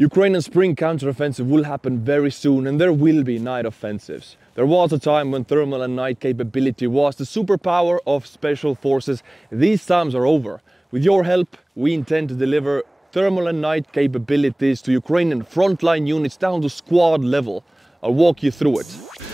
Ukrainian spring counteroffensive will happen very soon and there will be night offensives. There was a time when thermal and night capability was the superpower of special forces. These times are over. With your help, we intend to deliver thermal and night capabilities to Ukrainian frontline units down to squad level. I'll walk you through it.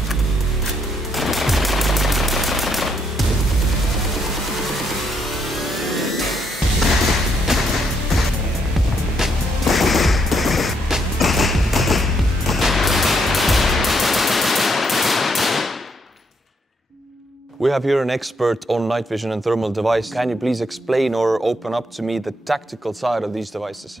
Have here an expert on night vision and thermal device. Can you please explain or open up to me the tactical side of these devices?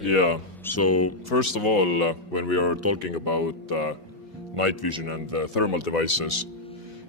Yeah, so first of all, uh, when we are talking about uh, night vision and uh, thermal devices,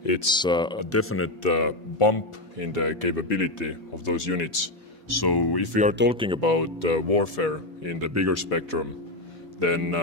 it's uh, a definite uh, bump in the capability of those units. So if we are talking about uh, warfare in the bigger spectrum, then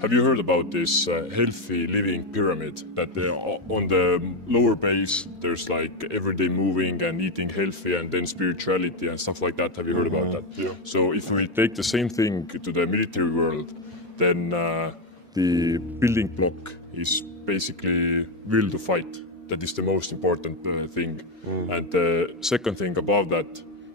have you heard about this uh, healthy living pyramid? That uh, on the lower base there's like everyday moving and eating healthy, and then spirituality and stuff like that. Have you heard about that? Yeah. So if we take the same thing to the military world, then uh, the building block is basically will to fight. That is the most important uh, thing. And the second thing above that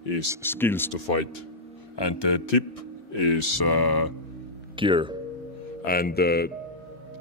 is skills to fight. And the tip is uh, gear. And uh,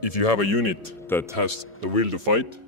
if you have a unit that has the will to fight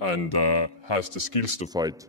and uh, has the skills to fight,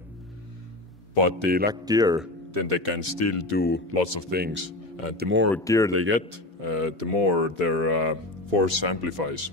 but they lack gear, then they can still do lots of things. And the more gear they get, uh, the more their uh, force amplifies.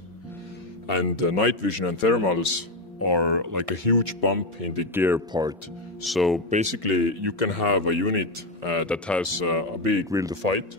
And uh, night vision and thermals are like a huge bump in the gear part. So basically, you can have a unit uh, that has uh, a big will to fight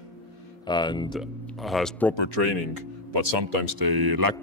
and has proper training, but sometimes they lack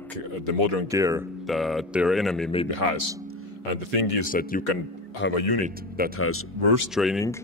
the modern gear that their enemy maybe has. And the thing is that you can have a unit that has worse training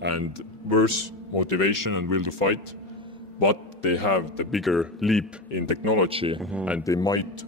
and worse motivation and will to fight, but they have the bigger leap in technology, and they might,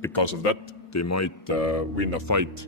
because of that, they might uh, win a fight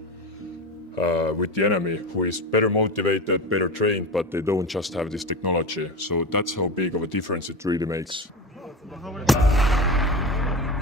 uh, with the enemy who is better motivated, better trained, but they don't just have this technology. So that's how big of a difference it really makes.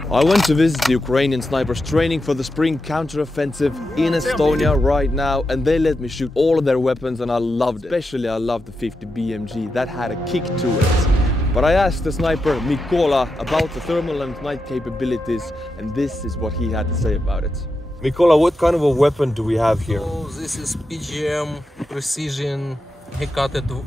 I went to visit the Ukrainian snipers training for the spring counteroffensive in Estonia right now and they let me shoot all of their weapons and I loved it. Especially I loved the 50 BMG, that had a kick to it. But I asked the sniper Mikola about the thermal and night capabilities and this is what he had to say about it. Mikola, what kind of a weapon do we have here? So this is PGM Precision Hécate,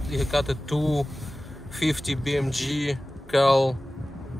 Hécate 2 50 BMG Cal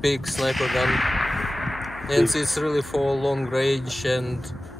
big sniper gun. And it's really for long range and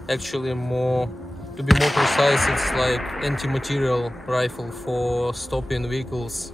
actually more to be more precise it's like anti-material rifle for stopping vehicles.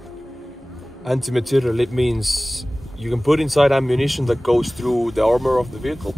Anti-material, it means you can put inside ammunition that goes through the armor of the vehicle.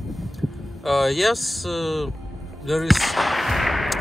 Uh, yes, uh, there is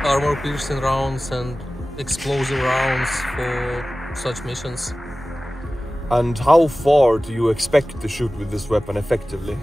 armor piercing rounds and explosive rounds for such missions. And how far do you expect to shoot with this weapon effectively?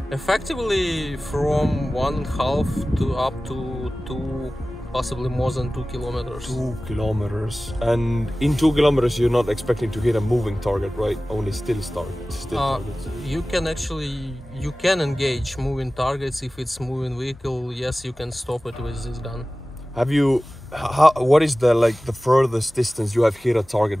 Effectively, from one half to up to two, possibly more than two kilometers. Two kilometers. And in two kilometers, you're not expecting to hit a moving target, right? Only still targets. Still Uh, targets. you can actually you can engage moving targets if it's moving vehicle. Yes, you can stop it with this gun. Have you? How? What is the like the furthest distance you have hit a target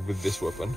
with this weapon?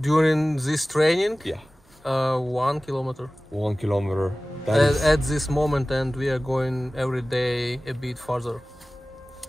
During this training, Yeah, uh, one kilometer. one kilometer. At, is- at this moment, and we are going every day a bit farther.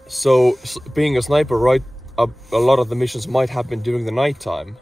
so, being a sniper, right? A, a lot of the missions might happen during the nighttime.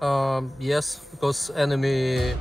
Um, yes, because enemy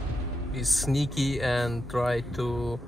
is sneaky and try to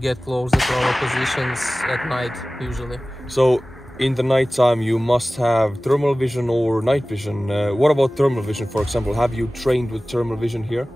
get closer to our positions at night usually. So, in the nighttime, you must have thermal vision or night vision. Uh, what about thermal vision, for example? Have you trained with thermal vision here?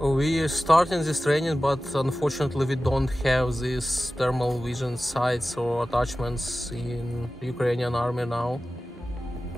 We starting this training, but unfortunately we don't have these thermal vision sights or attachments in Ukrainian army now.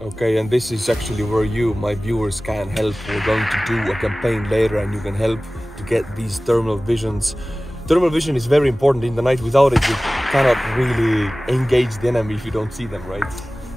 Okay, and this is actually where you, my viewers, can help. We're going to do a campaign later, and you can help to get these thermal visions. Thermal vision is very important in the night. Without it, you cannot really engage the enemy if you don't see them, right?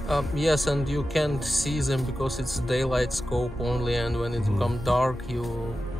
Um, yes, and you can't see them because it's daylight scope only, and when it Mm-hmm. becomes dark, you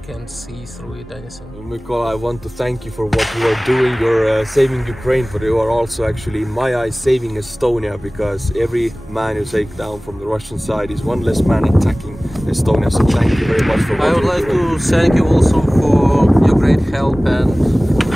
can't see through it anything. Mikola, I want to thank you for what you are doing. You're uh, saving Ukraine, but you are also actually, in my eyes, saving Estonia because every man you take down from the Russian side is one less man attacking Estonia. So thank you very much for what I would like doing. to thank you also for your great help and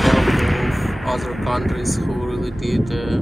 help of other countries who did a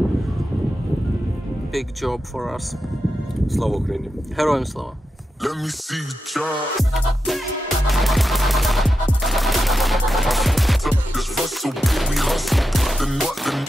big job for us. Slava Ukraini. Героям слава! Let me see you try. This hustle, baby, hustle. Then what? Then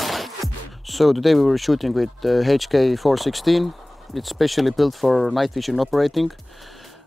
So today we were shooting with uh, HK416. It's specially built for night vision operating.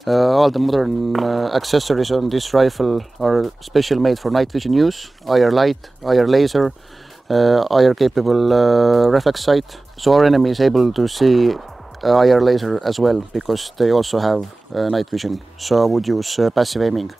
Uh, all the modern uh, accessories on this rifle are special made for night vision use. IR light, IR laser, uh, IR capable uh, reflex sight. So our enemy is able to see uh, IR laser as well because they also have uh, night vision. So I would use uh, passive aiming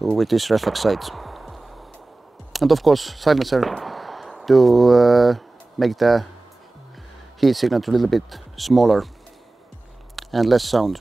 with this reflex sight. And of course silencer to uh, make the heat signature a little bit smaller and less sound.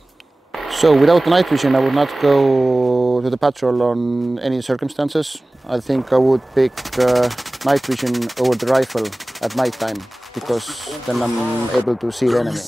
So without night vision I would not go to the patrol on any circumstances. I think I would pick uh, night vision over the rifle at night time because then I'm able to see the enemy.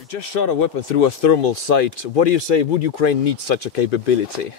you just shot a weapon through a thermal sight. What do you say? Would Ukraine need such a capability?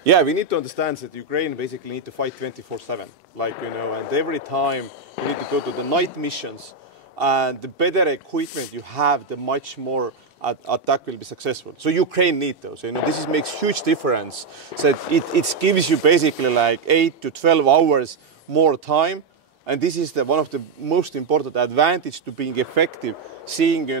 Yeah, we need to understand that Ukraine basically need to fight 24/7, like you know, and every time you need to go to the night missions, and the better equipment you have, the much more at- attack will be successful. So Ukraine need those. You know, this is, makes huge difference. So it, it gives you basically like eight to 12 hours more time, and this is the, one of the most important advantage to being effective, seeing you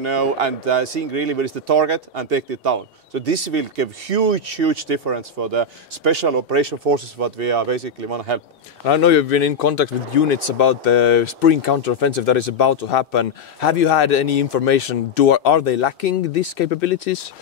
know and uh, seeing really where is the target and take it down. So this will give huge, huge difference for the special operation forces what we are basically want to help. I know you've been in contact with units about the spring counteroffensive that is about to happen. Have you had any information? Do are they lacking these capabilities?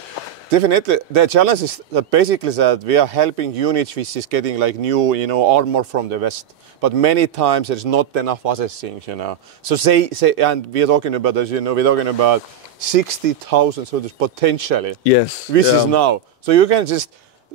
Definitely, the challenge is that basically that we are helping units which is getting like new, you know, armor from the west. But many times there's not enough other things, you know. So say, say, and we're talking about, as you know, we're talking about 60,000 soldiers potentially. Yes, This yeah. is now. So you can just,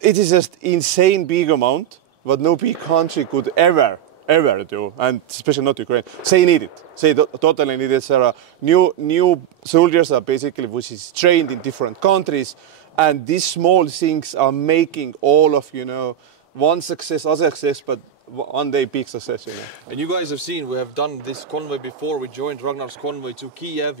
it is just insane big amount, what no big country could ever, ever do, and especially not Ukraine. They need it. They totally need it. There are new, new soldiers are basically which is trained in different countries, and these small things are making all of you know one success, other success, but one day peak success. You know. And you guys have seen we have done this convoy before. We joined Ragnar's convoy to Kiev.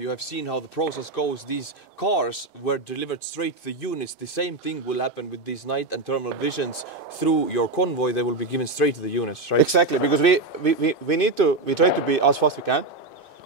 You have seen how the process goes. These cars were delivered straight to the units. The same thing will happen with these night and thermal visions through your convoy. They will be given straight to the units, right? Exactly, because we, we, we, we need to, we try to be as fast as we can.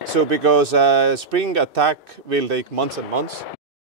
So because uh, spring attack will take months and months.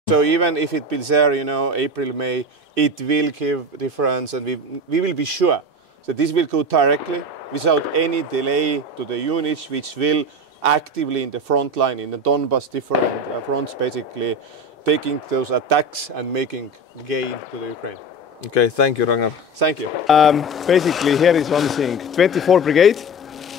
So even if it be there, you know, April, May, it will give difference and we, we will be sure that this will go directly without any delay to the units which will actively in the front line, in the Donbass different uh, fronts, basically taking those attacks and making gain to the Ukraine. Okay, thank you, Ragnar. Thank you. Um, basically, here is one thing. 24 Brigade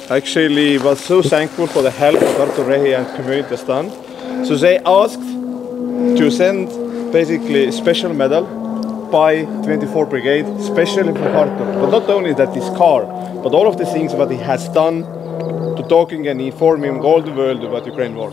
actually was so thankful for the help Artur Rehi and community has done. So they asked to send basically a special medal by 24 Brigade, especially for Artur. But not only that, this car, but all of the things that he has done to talking and informing all the world about Ukraine war.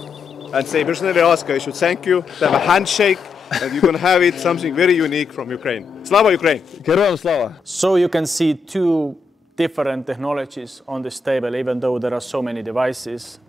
And they personally ask, I should thank you, to have a handshake, and you're gonna have it something very unique from Ukraine. Slava Ukraine! Heroям слава! So you can see two different technologies on this table, even though there are so many devices.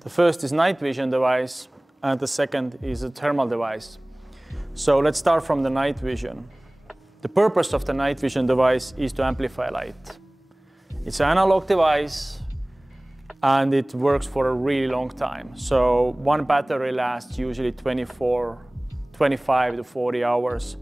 The first is night vision device, and the second is a thermal device. So let's start from the night vision. The purpose of the night vision device is to amplify light. It's an analog device, and it works for a really long time. So one battery lasts usually 24, 25 to 40 hours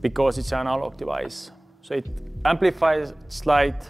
because it's an analog device. So it amplifies light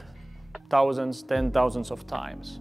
thousands, ten thousands of times.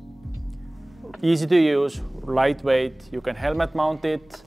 Easy to use, lightweight, you can helmet mount it.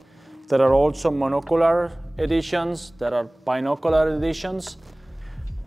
There are also monocular editions, there are binocular editions.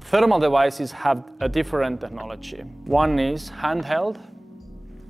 Thermal devices have a different technology. One is handheld.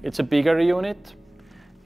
It's a bigger unit.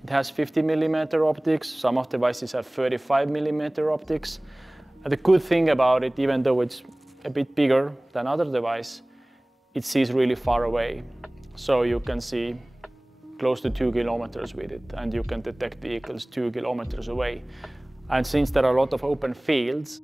It has 50 millimeter optics. Some of the devices have 35 millimeter optics. And the good thing about it, even though it's a bit bigger than other device, it sees really far away. So you can see close to two kilometers with it, and you can detect vehicles two kilometers away. And since there are a lot of open fields,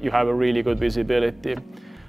you have a really good visibility.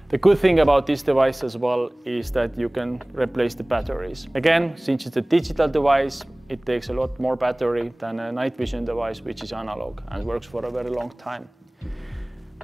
The good thing about this device as well is that you can replace the batteries. Again, since it's a digital device, it takes a lot more battery than a night vision device, which is analog and works for a very long time.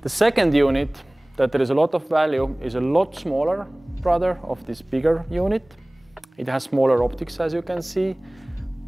The second unit that there is a lot of value is a lot smaller brother of this bigger unit. It has smaller optics as you can see,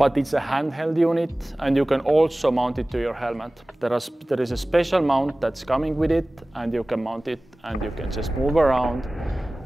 but it's a handheld unit and you can also mount it to your helmet. There, are, there is a special mount that's coming with it and you can mount it and you can just move around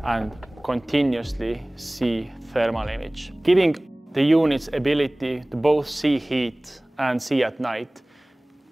and continuously see thermal image. Giving the unit's ability to both see heat and see at night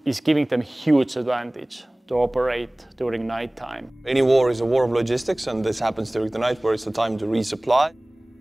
is giving them huge advantage to operate during nighttime. Any war is a war of logistics, and this happens during the night where it's the time to resupply.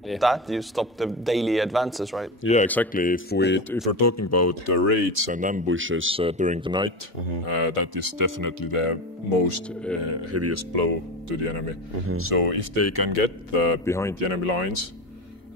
Yeah. That you stop the daily advances, right? Yeah, exactly. If we if we're talking about uh, raids and ambushes uh, during the night, uh, that is definitely the most uh, heaviest blow to the enemy. So if they can get uh, behind the enemy lines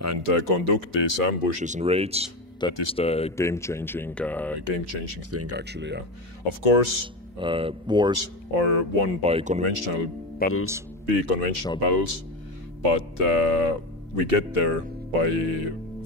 and uh, conduct these ambushes and raids, that is the game-changing uh, game-changing thing. Actually, yeah. Of course, uh, wars are won by conventional battles, big conventional battles, but uh, we get there by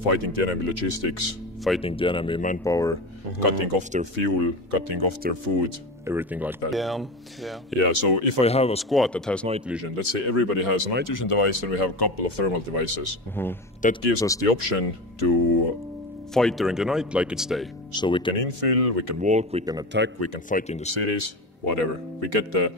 fighting the enemy logistics, fighting the enemy manpower, mm-hmm. cutting off their fuel, cutting off their food, everything like that. Yeah, yeah. Yeah, so if I have a squad that has night vision, let's say everybody has a night vision device and we have a couple of thermal devices, mm-hmm. that gives us the option to fight during the night like it's day. So we can infill, we can walk, we can attack, we can fight in the cities, whatever. We get the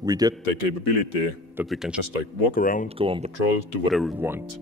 we get the capability that we can just like walk around, go on patrol, do whatever we want.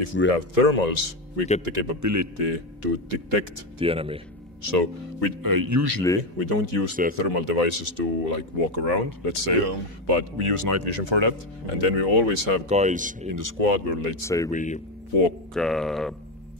If we have thermals, we get the capability to detect the enemy. So we uh, usually we don't use the thermal devices to like walk around, let's say, but we use night vision for that. And then we always have guys in the squad where let's say we walk uh,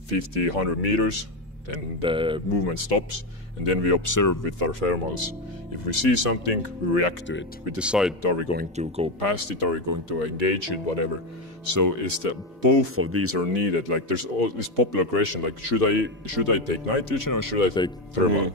50, 100 meters, then the movement stops, and then we observe with our thermals. If we see something, we react to it. We decide are we going to go past it, are we going to engage in whatever. So is that both of these are needed. Like there's all this popular question like should I should I take night vision or should I take thermal?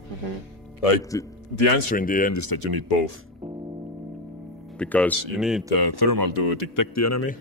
Like the, the answer in the end is that you need both. Because you need uh, thermal to detect the enemy,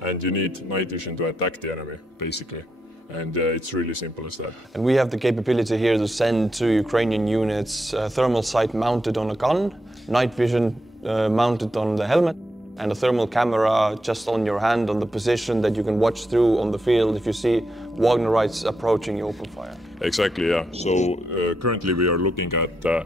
and you need night vision to attack the enemy, basically. And uh, it's really simple as that. And we have the capability here to send to Ukrainian units a thermal sight mounted on a gun, night vision uh, mounted on the helmet, and a thermal camera just on your hand on the position that you can watch through on the field if you see Wagnerites approaching, you open fire. Exactly, yeah. So uh, currently we are looking at uh,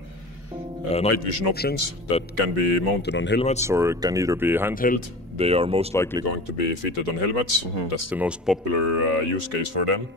uh, night vision options that can be mounted on helmets or can either be handheld. They are most likely going to be fitted on helmets. That's the most popular uh, use case for them.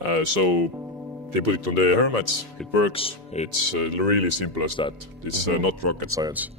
Uh, so they put it on the helmets. It works. It's uh, really simple as that. It's uh, not rocket science.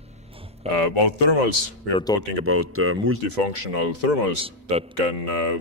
Uh, about thermals, we are talking about uh, multifunctional thermals that can uh,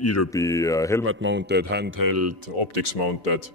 either be uh, helmet mounted, handheld, optics mounted,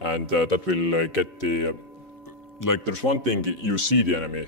and uh, that will uh, get the. like, there's one thing you see the enemy,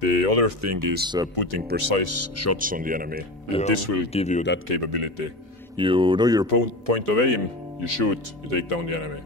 the other thing is uh, putting precise shots on the enemy, and this will give you that capability. You know your po- point of aim, you shoot, you take down the enemy.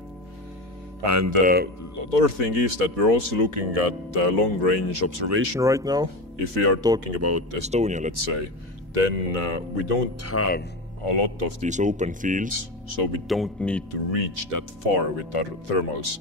And uh, the other thing is that we're also looking at uh, long range observation right now. If we are talking about Estonia, let's say, then uh, we don't have a lot of these open fields, so we don't need to reach that far with our thermals.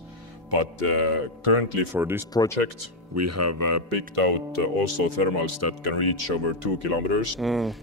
But uh, currently for this project, we have uh, picked out uh, also thermals that can reach over two kilometers,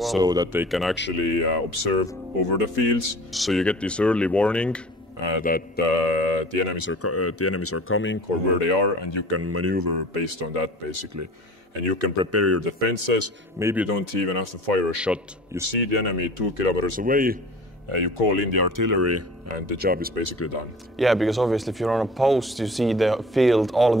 so that they can actually uh, observe over the fields. So you get this early warning uh, that uh, the enemies are the enemies are coming or where they are, and you can maneuver based on that basically. And you can prepare your defenses. Maybe you don't even have to fire a shot. You see the enemy two kilometers away. Uh, you call in the artillery, and the job is basically done. Yeah, because obviously if you're on a post, you see the field, all of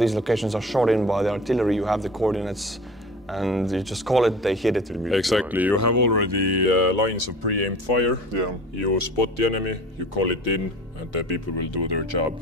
these locations are shot in by the artillery, you have the coordinates, and you just call it, they hit it. Exactly. You have already uh, lines of pre-aimed fire. Yeah. You spot the enemy, you call it in, and the people will do their job.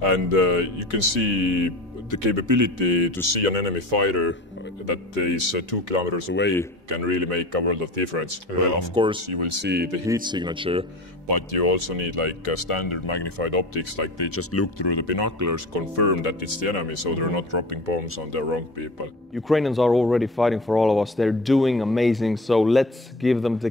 And uh, you can see the capability to see an enemy fighter that is uh, two kilometers away can really make a world of difference. Well, of course, you will see the heat signature, but you also need like uh, standard magnified optics, like they just look through the binoculars, confirm that it's the enemy, so they're not dropping bombs on the wrong people. Ukrainians are already fighting for all of us. They're doing amazing, so let's give them the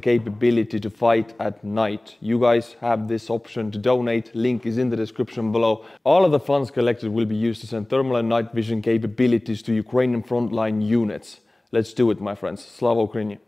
capability to fight at night. You guys have this option to donate. Link is in the description below. All of the funds collected will be used to send thermal and night vision capabilities to Ukrainian frontline units. Let's do it, my friends. Slava Ukraini.